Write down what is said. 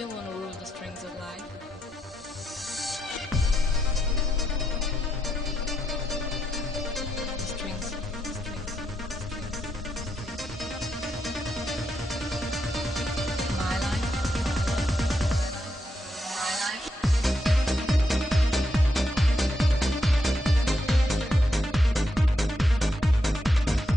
You wanna rule the strings of life.